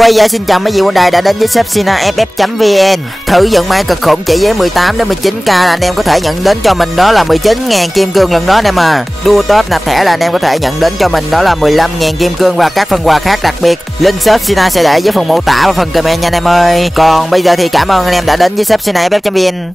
Quay giờ xin chào mấy vị quân đài đã đến với shop Sina FF.vn Thử dựng may cực khủng chỉ với 18 đến 19k là anh em có thể nhận đến cho mình đó là 19.000 kim cương lần đó anh em à. Đua top nạp thẻ là anh em có thể nhận đến cho mình đó là 15.000 kim cương và các phần quà khác đặc biệt. Link shop Sina sẽ để dưới phần mô tả và phần comment nha anh em ơi. Còn bây giờ thì cảm ơn anh em đã đến với shop Sina FF.vn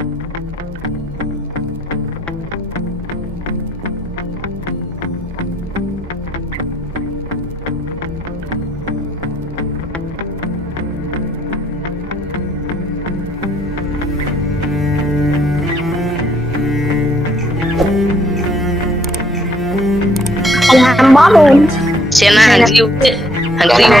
sinaff.vn làm bó luôn. Senna hàng siêu hàng siêu.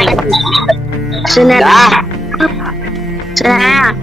Sina Sina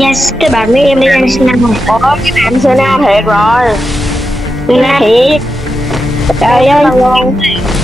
Yes, cái bạn với em đi ăn không? Ủa cái bạn Sena thiệt rồi. Sina thiệt. Trời ơi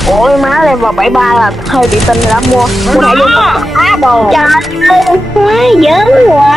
Ủa má level 73 là hơi bị tin rồi đó mua. Mua lại luôn Á đồ Trời ơi, quá giỡn hoài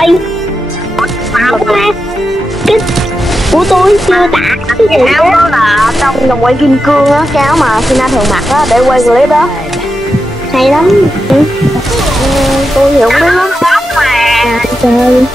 của tôi chưa tả cái gì Áo đó là trong đồng quay kim cương á Cái áo mà Sena thường mặc á để quay clip đó. Hay lắm. Ừ. Tôi thì không biết lắm À, trời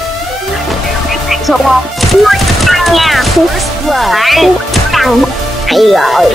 Hàng xô không? Nha. Căng Hay rồi.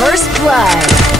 First Blood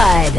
blood.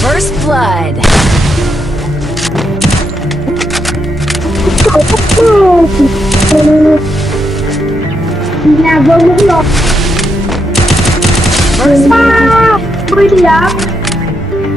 First blood. Never lost. First blood.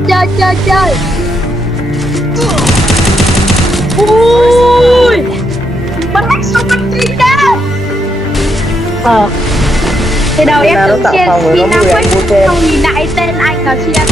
chơi chơi chơi. Ui. Bắn mắt sao bắn gì đó ờ. Thì đầu em tưởng chia khi nào quên không nhìn lại tên anh là chia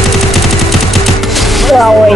rồi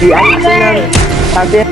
thì anh ơi tao biết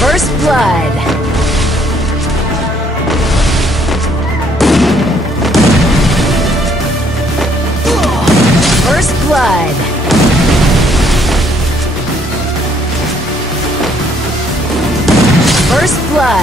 First blood.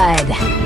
Blood.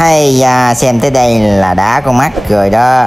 Hay xem tới đây là đã con mắt rồi đó.